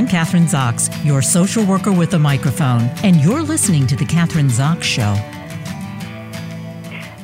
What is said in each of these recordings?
I'm Kathryn Zox, your social worker with a microphone, and you're listening to The Kathryn Zox Show.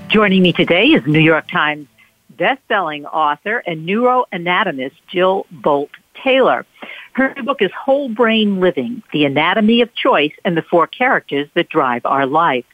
Joining me today is New York Times best-selling author and neuroanatomist Jill Bolte Taylor. Her book is Whole Brain Living, The Anatomy of Choice and the Four Characters That Drive Our Life.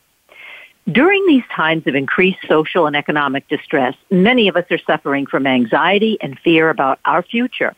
During these times of increased social and economic distress, many of us are suffering from anxiety and fear about our future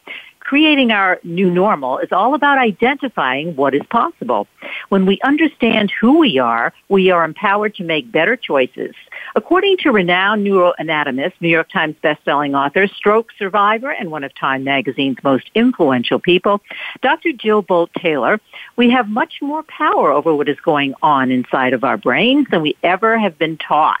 creating our new normal is all about identifying what is possible. When we understand who we are, we are empowered to make better choices. According to renowned neuroanatomist, New York Times bestselling author, stroke survivor, and one of Time magazine's most influential people, Dr. Jill Bolte Taylor, we have much more power over what is going on inside of our brains than we ever have been taught.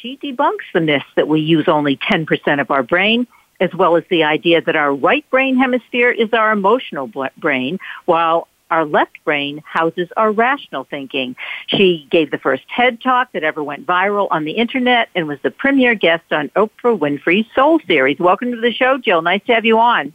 She debunks the myth that we use only 10% of our brain as well as the idea that our right brain hemisphere is our emotional brain, while our left brain houses our rational thinking. She gave the first TED Talk that ever went viral on the internet and was the premier guest on Oprah Winfrey's Soul Series. Welcome to the show, Jill. Nice to have you on.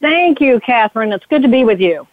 Thank you, Kathryn. It's good to be with you.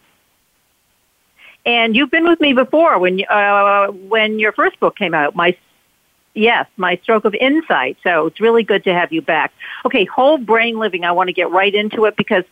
And you've been with me before when uh, when your first book came out, My Yes, my stroke of insight. So it's really good to have you back. Okay, whole brain living. I want to get right into it because,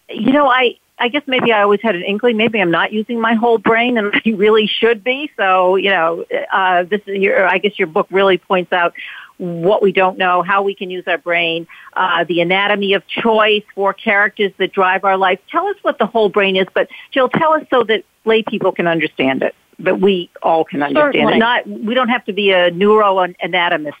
you know, I, I guess maybe I always had an inkling. Maybe I'm not using my whole brain, and I really should be. So, you know, uh, this is your. I guess your book really points out what we don't know, how we can use our brain, uh, the anatomy of choice, four characters that drive our life. Tell us what the whole brain is, but Jill, tell us so that lay people can understand it but we all can understand Certainly. it. Not we don't have to be a neuroanatomist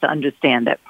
to understand it.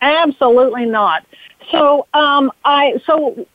Absolutely not. So um, I so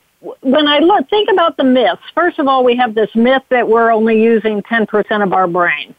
when I look think about the myths. First of all, we have this myth that we're only using ten percent of our brain.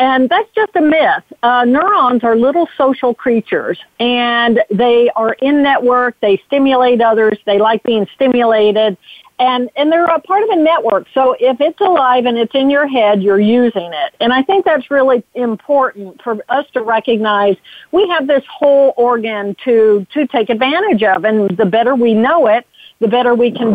And that's just a myth. Uh, neurons are little social creatures and they are in network. They stimulate others. They like being stimulated and and they're a part of a network. So if it's alive and it's in your head, you're using it. And I think that's really important for us to recognize. We have this whole organ to to take advantage of, and the better we know it, the better we can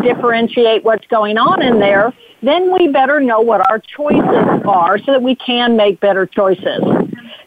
differentiate what's going on in there. Then we better know what our choices are, so that we can make better choices.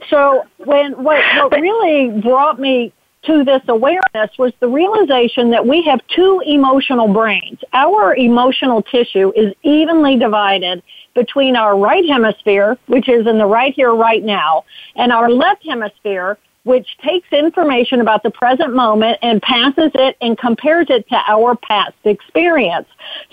So when what what really brought me to this awareness was the realization that we have two emotional brains. Our emotional tissue is evenly divided between our right hemisphere, which is in the right here, right now, and our left hemisphere, which takes information about the present moment and passes it and compares it to our past experience.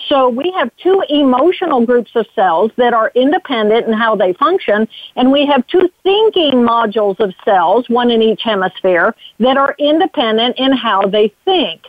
So we have two emotional groups of cells that are independent in how they function, and we have two thinking modules of cells, one in each hemisphere, that are independent in how they think.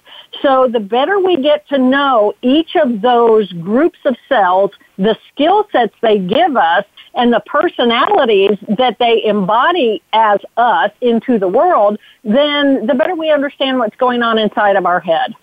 So the better we get to know each of those groups of cells, the skill sets they give us, and the personalities that they embody as us into the world, then the better we understand what's going on inside of our head.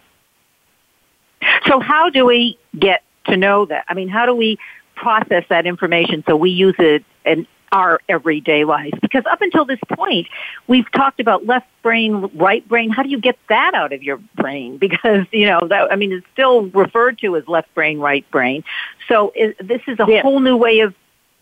So how do we get to know that? I mean, how do we process that information so we use it in our everyday life? Because up until this point, we've talked about left brain, right brain. How do you get that out of your brain? Because, you know, that, I mean, it's still referred to as left brain, right brain. So is, this is a whole new way of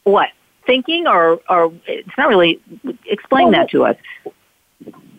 what? Thinking or, or it's not really, explain well, that to us.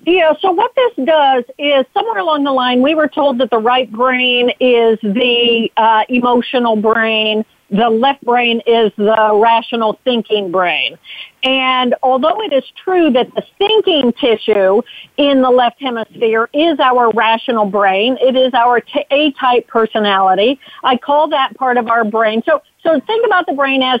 Yeah, so what this does is somewhere along the line, we were told that the right brain is the uh, emotional brain, the left brain is the rational thinking brain. And although it is true that the thinking tissue in the left hemisphere is our rational brain, it is our t- A-type personality. I call that part of our brain. So, so think about the brain as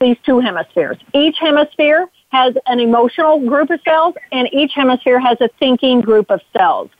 these two hemispheres. Each hemisphere has an emotional group of cells and each hemisphere has a thinking group of cells.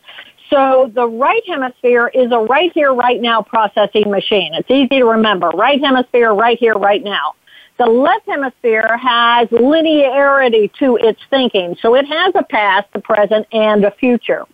So the right hemisphere is a right here, right now processing machine. It's easy to remember. Right hemisphere, right here, right now. The left hemisphere has linearity to its thinking. So it has a past, a present, and a future.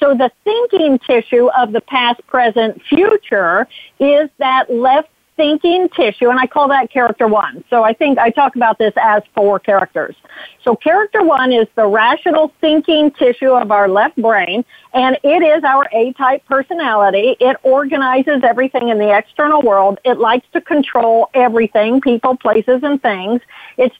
So the thinking tissue of the past, present, future is that left thinking tissue, and I call that character one. So I think I talk about this as four characters. So character one is the rational thinking tissue of our left brain, and it is our A-type personality. It organizes everything in the external world. It likes to control everything, people, places, and things. It's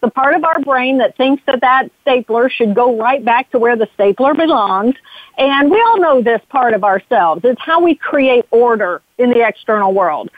the part of our brain that thinks that that stapler should go right back to where the stapler belongs. And we all know this part of ourselves. It's how we create order in the external world.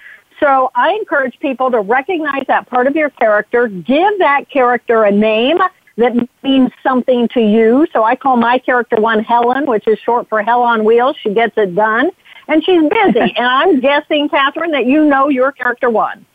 So I encourage people to recognize that part of your character, give that character a name that means something to you. So I call my character one Helen, which is short for Hell on Wheels. She gets it done. And she's busy. and I'm guessing, Kathryn, that you know your character one.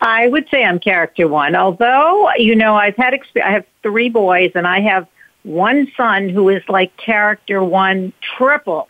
I would say I'm character one. Although, you know, I've had exp- I have three boys and I have one son who is like character one tripled.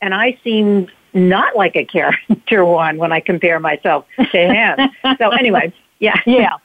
And I seem not like a character one when I compare myself to him. so anyway, yeah. Yeah.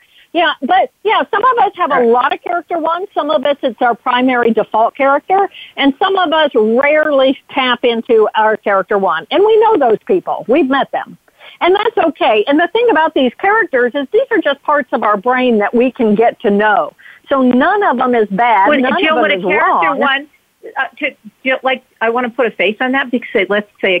Yeah, but yeah, some of us have a lot of character one. Some of us it's our primary default character, and some of us rarely tap into our character one. And we know those people. We've met them. And that's okay. And the thing about these characters is these are just parts of our brain that we can get to know. So none of them is bad. When, none Jill, of when them a is character wrong. one, uh, to, Jill, like I want to put a face on that because say, let's say a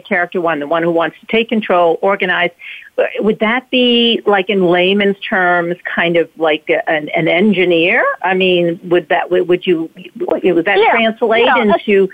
character one, the one who wants to take control, organize. uh, Would that be like in layman's terms, kind of like a, an, an engineer? I mean, would that would would you would that Yeah, translate yeah, into?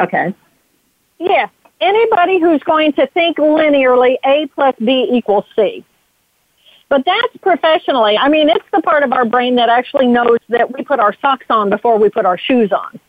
Okay. Yeah. Anybody who's going to think linearly, A plus B equals C. But that's professionally. I mean, it's the part of our brain that actually knows that we put our socks on before we put our shoes on.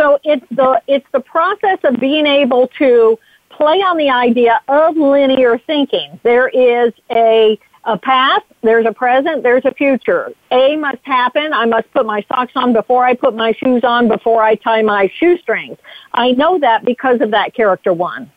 So it's the, it's the process of being able to play on the idea of linear thinking. There is a, a past, there's a present, there's a future. A must happen. I must put my socks on before I put my shoes on, before I tie my shoestrings. I know that because of that character one.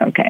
Okay.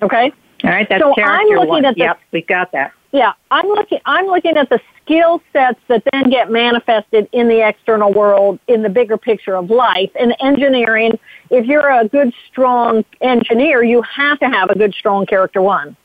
Okay? All right. That's So I'm character looking one. at the- yep, we got that. Yeah, I'm looking. I'm looking at the skill sets that then get manifested in the external world, in the bigger picture of life. And engineering, if you're a good, strong engineer, you have to have a good, strong character one.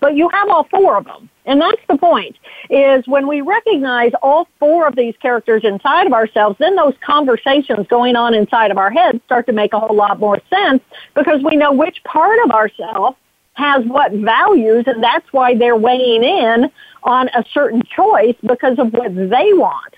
But you have all four of them, and that's the point. Is when we recognize all four of these characters inside of ourselves, then those conversations going on inside of our heads start to make a whole lot more sense because we know which part of ourselves has what values, and that's why they're weighing in on a certain choice because of what they want.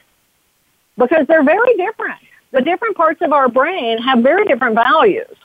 Because they're very different. The different parts of our brain have very different values.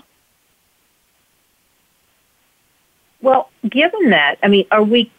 Well, given that, I mean, are we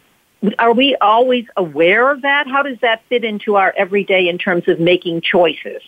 are we always aware of that? How does that fit into our everyday in terms of making choices?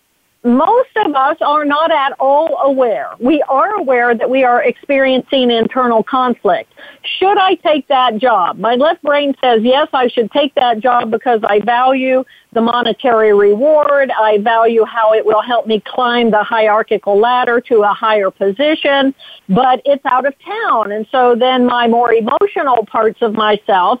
Most of us are not at all aware. We are aware that we are experiencing internal conflict. Should I take that job? My left brain says, yes, I should take that job because I value the monetary reward. I value how it will help me climb the hierarchical ladder to a higher position, but it's out of town. And so then my more emotional parts of myself,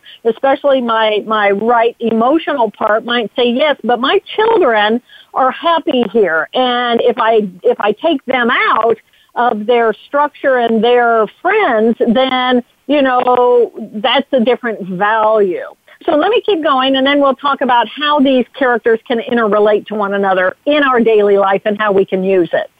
especially my, my right emotional part might say, yes, but my children are happy here. And if I, if I take them out of their structure and their friends, then, you know, that's a different value. So let me keep going and then we'll talk about how these characters can interrelate to one another in our daily life and how we can use it.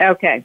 Okay.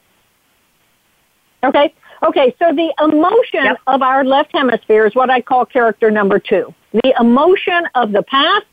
Okay? Okay, so the emotion Yep. of our left hemisphere is what I call character number two. The emotion of the past,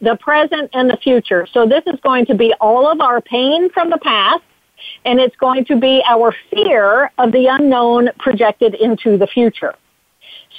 the present, and the future. So this is going to be all of our pain from the past, and it's going to be our fear of the unknown projected into the future.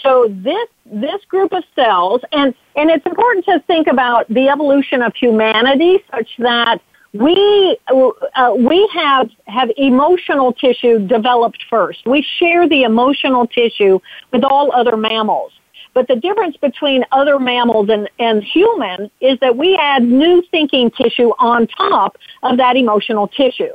So this this group of cells, and and it's important to think about the evolution of humanity, such that we uh, we have have emotional tissue developed first. We share the emotional tissue with all other mammals. But the difference between other mammals and, and human is that we add new thinking tissue on top of that emotional tissue.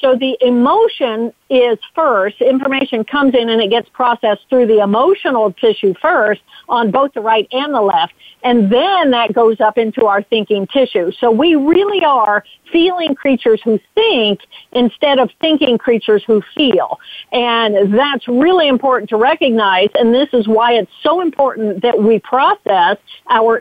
So the emotion is first, information comes in and it gets processed through the emotional tissue first on both the right and the left, and then that goes up into our thinking tissue. So we really are feeling creatures who think instead of thinking creatures who feel. And that's really important to recognize, and this is why it's so important that we process our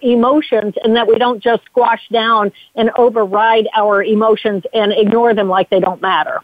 emotions and that we don't just squash down and override our emotions and ignore them like they don't matter.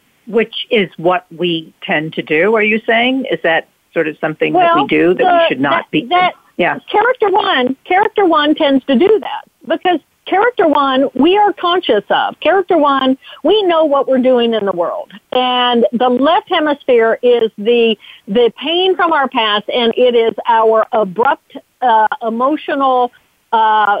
Which is what we tend to do. Are you saying is that sort of something well, that we do that the, we should not that, be? That, yeah. Character one, character one tends to do that because character one we are conscious of. Character one, we know what we're doing in the world, and the left hemisphere is the the pain from our past, and it is our abrupt uh, emotional uh,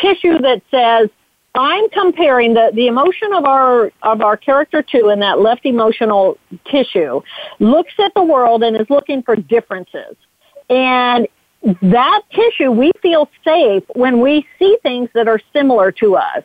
tissue that says I'm comparing the, the emotion of our of our character two in that left emotional tissue looks at the world and is looking for differences. And that tissue we feel safe when we see things that are similar to us.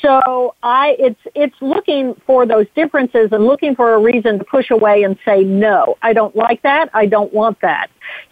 So I it's it's looking for those differences and looking for a reason to push away and say no. I don't like that. I don't want that.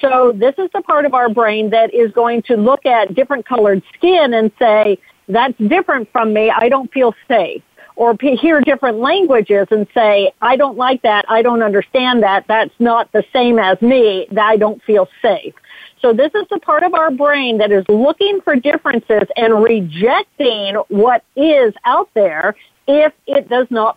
So this is the part of our brain that is going to look at different colored skin and say that's different from me. I don't feel safe. Or hear different languages and say, I don't like that. I don't understand that. That's not the same as me. That I don't feel safe. So this is the part of our brain that is looking for differences and rejecting what is out there if it does not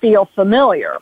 feel familiar.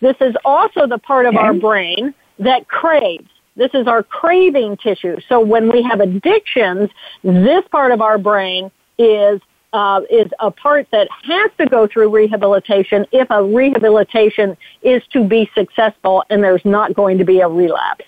This is also the part of okay. our brain that craves. This is our craving tissue. So when we have addictions, this part of our brain is uh, is a part that has to go through rehabilitation if a rehabilitation is to be successful and there's not going to be a relapse.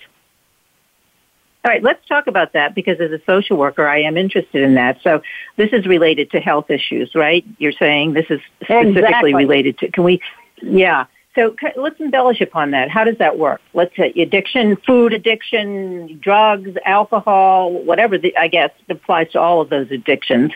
All right, let's talk about that because as a social worker, I am interested in that. So this is related to health issues, right? You're saying this is specifically exactly. related to, can we, yeah. So let's embellish upon that. How does that work? Let's say addiction, food addiction, drugs, alcohol, whatever. The, I guess applies to all of those addictions.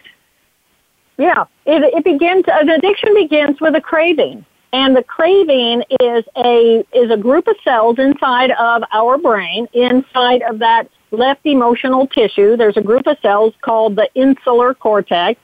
Yeah, it, it begins. An addiction begins with a craving, and the craving is a is a group of cells inside of our brain, inside of that left emotional tissue. There's a group of cells called the insular cortex,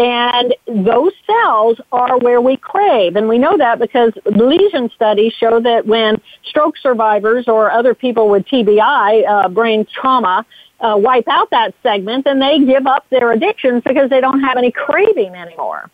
and those cells are where we crave. And we know that because lesion studies show that when stroke survivors or other people with TBI, uh, brain trauma, uh, wipe out that segment, then they give up their addictions because they don't have any craving anymore.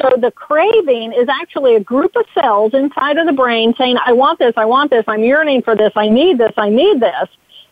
So the craving is actually a group of cells inside of the brain saying, I want this, I want this, I'm yearning for this, I need this, I need this.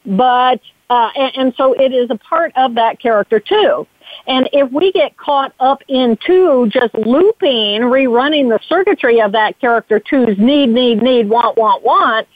But, uh, and, and so it is a part of that character two. And if we get caught up into just looping, rerunning the circuitry of that character two's need, need, need, want, want, want,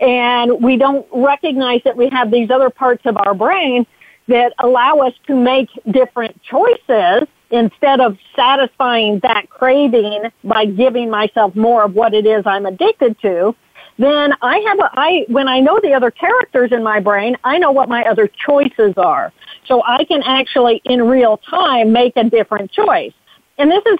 and we don't recognize that we have these other parts of our brain that allow us to make different choices instead of satisfying that craving by giving myself more of what it is I'm addicted to, then I have a, I, when I know the other characters in my brain, I know what my other choices are. So I can actually in real time make a different choice. And this is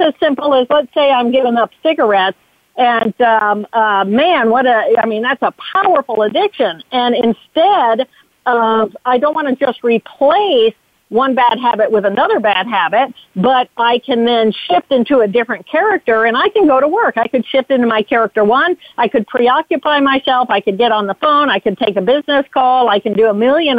as simple as let's say I'm giving up cigarettes and um, uh, man, what a, I mean, that's a powerful addiction. And instead of, I don't want to just replace one bad habit with another bad habit, but I can then shift into a different character and I can go to work. I could shift into my character one. I could preoccupy myself. I could get on the phone. I could take a business call. I can do a million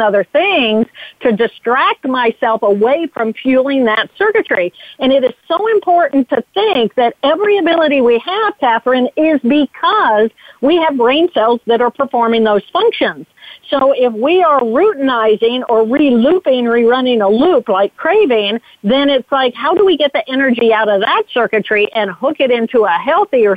other things to distract myself away from fueling that circuitry. And it is so important to think that every ability we have, Kathryn, is because we have brain cells that are performing those functions. So if we are routinizing or re-looping, rerunning a loop like craving, then it's like, how do we get the energy out of that circuitry and hook it into a healthier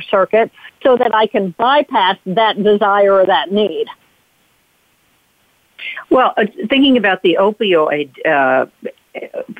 circuit so that I can bypass that desire or that need? Well, uh, thinking about the opioid uh,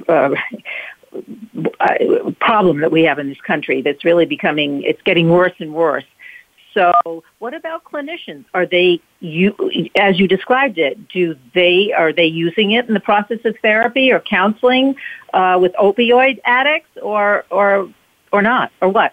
uh, problem that we have in this country, that's really becoming, it's getting worse and worse So what about clinicians? Are they, you, as you described it, do they, are they using it in the process of therapy or counseling uh, with opioid addicts or, or, or not, or what?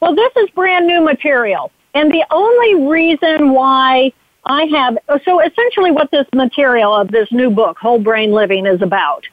Well, this is brand new material. And the only reason why I have, so essentially what this material of this new book, Whole Brain Living, is about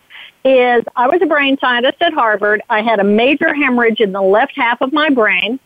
is I was a brain scientist at Harvard. I had a major hemorrhage in the left half of my brain.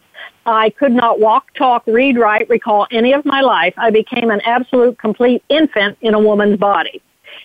I could not walk, talk, read, write, recall any of my life. I became an absolute complete infant in a woman's body.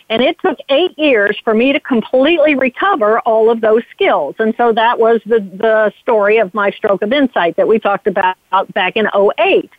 And it took eight years for me to completely recover all of those skills. And so that was the, the story of my stroke of insight that we talked about back in 08.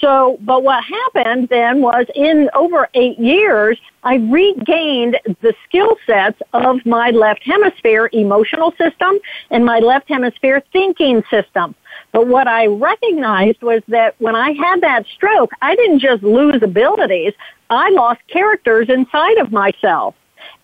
So, but what happened then was in over eight years, I regained the skill sets of my left hemisphere emotional system and my left hemisphere thinking system. But what I recognized was that when I had that stroke, I didn't just lose abilities, I lost characters inside of myself.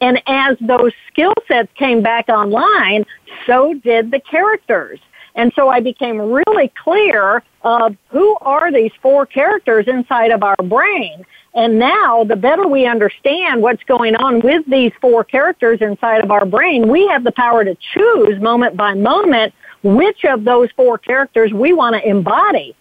And as those skill sets came back online, so did the characters. And so I became really clear of who are these four characters inside of our brain. And now the better we understand what's going on with these four characters inside of our brain, we have the power to choose moment by moment which of those four characters we want to embody.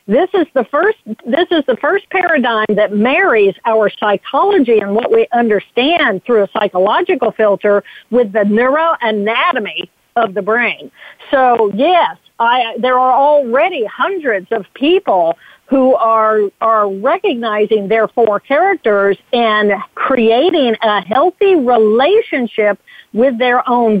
This is the first, this is the first paradigm that marries our psychology and what we understand through a psychological filter with the neuroanatomy of the brain. So yes, I, there are already hundreds of people who are are recognizing their four characters and creating a healthy relationship with their own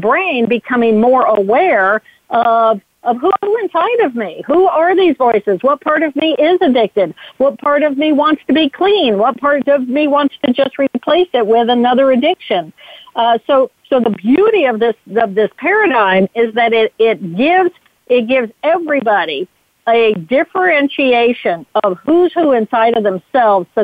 brain, becoming more aware of of who inside of me. Who are these voices? What part of me is addicted? What part of me wants to be clean? What part of me wants to just replace it with another addiction? Uh, so, so the beauty of this of this paradigm is that it it gives it gives everybody a differentiation of who's who inside of themselves so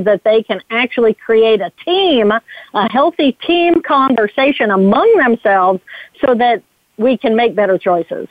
that they can actually create a team, a healthy team conversation among themselves so that we can make better choices.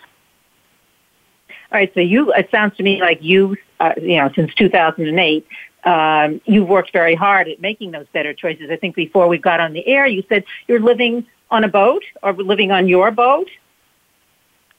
All right, so you, it sounds to me like you, uh, you know, since 2008, um, you've worked very hard at making those better choices. I think before we got on the air, you said you're living on a boat or living on your boat.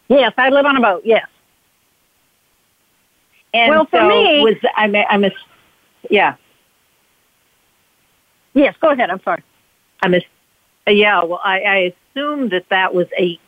Yes, I live on a boat. Yes. And well, for so me, was I'm a, I'm a yeah. Yes, go ahead. I'm sorry. I'm a yeah. Well, I, I assume that that was a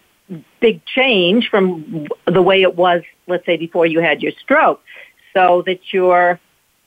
big change from the way it was, let's say, before you had your stroke, so that you're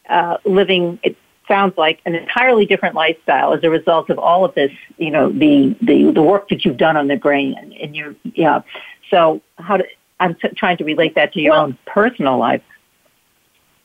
uh, living. It sounds like an entirely different lifestyle as a result of all of this. You know, the the the work that you've done on the brain and, and your yeah. So how do I'm t- trying to relate that to your well, own personal life.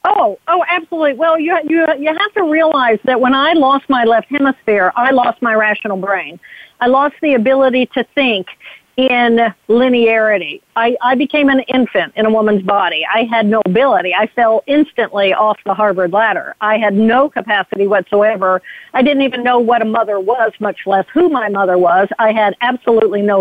Oh, oh, absolutely. Well, you you you have to realize that when I lost my left hemisphere, I lost my rational brain. I lost the ability to think in linearity. I, I became an infant in a woman's body. I had no ability. I fell instantly off the Harvard ladder. I had no capacity whatsoever. I didn't even know what a mother was, much less who my mother was. I had absolutely no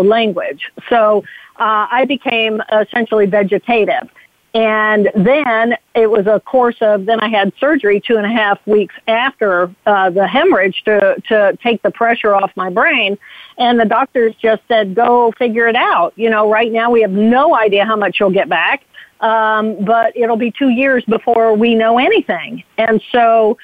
language. So uh, I became essentially vegetative. And then it was a course of, then I had surgery two and a half weeks after uh, the hemorrhage to, to take the pressure off my brain. And the doctors just said, go figure it out. You know, right now we have no idea how much you'll get back. Um, but it'll be two years before we know anything. And so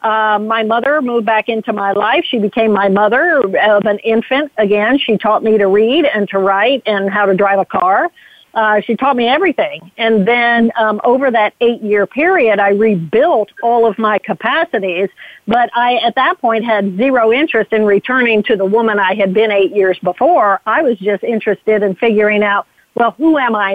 uh, my mother moved back into my life. She became my mother of an infant. Again, she taught me to read and to write and how to drive a car. Uh, she taught me everything. And then um, over that eight year period, I rebuilt all of my capacities. But I, at that point, had zero interest in returning to the woman I had been eight years before. I was just interested in figuring out, well, who am I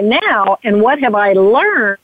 now and what have I learned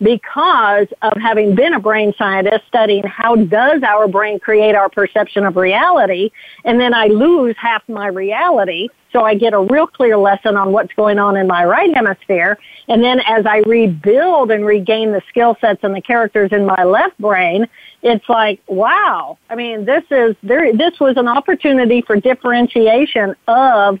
because of having been a brain scientist studying how does our brain create our perception of reality and then I lose half my reality so I get a real clear lesson on what's going on in my right hemisphere. And then as I rebuild and regain the skill sets and the characters in my left brain, it's like, wow. I mean, this is there. This was an opportunity for differentiation of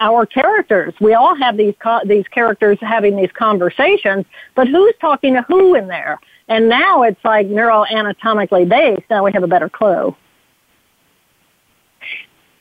our characters. We all have these co- these characters having these conversations, but who's talking to who in there? And now it's like neuroanatomically based. Now we have a better clue.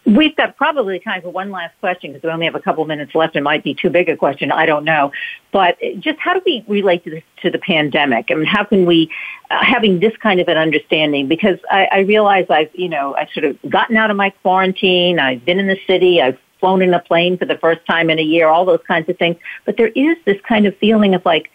We've got probably time for one last question because we only have a couple minutes left. It might be too big a question. I don't know. But just how do we relate to, this, to the pandemic? I mean, how can we, uh, having this kind of an understanding, because I, I realize I've, you know, I've sort of gotten out of my quarantine. I've been in the city. I've flown in a plane for the first time in a year, all those kinds of things. But there is this kind of feeling of like,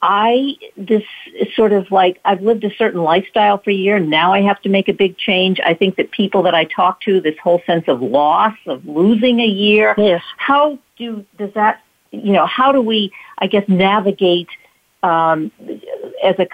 I, this is sort of like, I've lived a certain lifestyle for a year. Now I have to make a big change. I think that people that I talk to, this whole sense of loss, of losing a year, yes. how do, does that, you know, how do we, I guess, navigate, um, as a,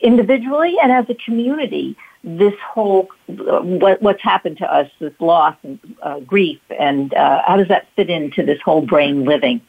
individually and as a community, this whole, uh, what, what's happened to us, this loss and uh, grief, and uh, how does that fit into this whole brain living?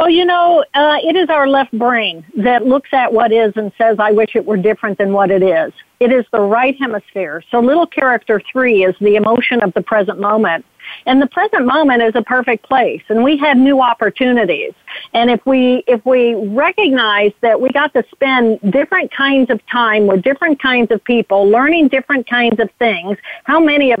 Well, you know, uh, it is our left brain that looks at what is and says, I wish it were different than what it is. It is the right hemisphere. So little character three is the emotion of the present moment. And the present moment is a perfect place and we have new opportunities. And if we, if we recognize that we got to spend different kinds of time with different kinds of people, learning different kinds of things, how many of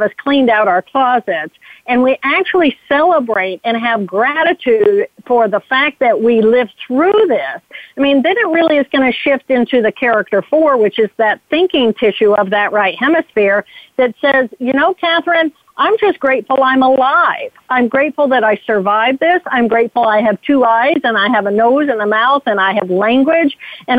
us cleaned out our closets, and we actually celebrate and have gratitude for the fact that we lived through this, I mean, then it really is going to shift into the character four, which is that thinking tissue of that right hemisphere that says, you know, Kathryn, I'm just grateful I'm alive. I'm grateful that I survived this. I'm grateful I have two eyes and I have a nose and a mouth and I have language and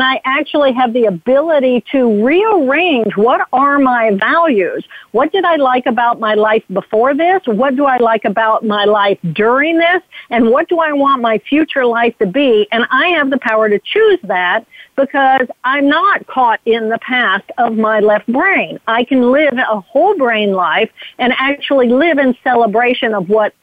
I actually have the ability to rearrange what are my values. What did I like about my life before this? What do I like about my life during this? And what do I want my future life to be? And I have the power to choose that because I'm not caught in the past of my left brain. I can live a whole brain life and actually live in celebration of what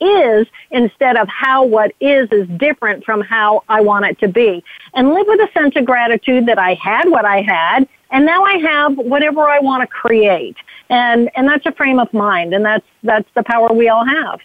is instead of how what is is different from how I want it to be. And live with a sense of gratitude that I had what I had and now I have whatever I want to create. And and that's a frame of mind and that's that's the power we all have.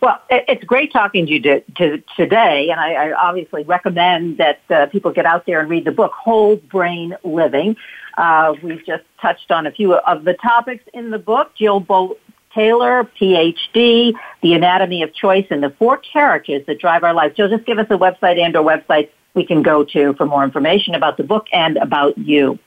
Well, it's great talking to you to, to, today, and I, I, obviously recommend that uh, people get out there and read the book, Whole Brain Living. Uh, we've just touched on a few of the topics in the book. Jill Bolte Taylor, PhD, The Anatomy of Choice, and the four characters that drive our lives. Jill, just give us a website and or websites we can go to for more information about the book and about you.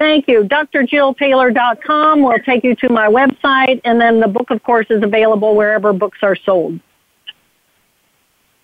Thank you. DrJillTaylor.com will take you to my website, and then the book, of course, is available wherever books are sold.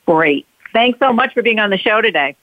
Great. Thanks so much for being on the show today.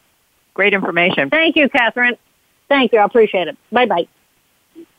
Great information. Thank you, Kathryn. Thank you. I appreciate it. Bye bye.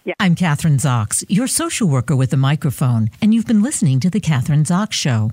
Yeah. I'm Kathryn Zox, your social worker with a microphone, and you've been listening to The Kathryn Zox Show.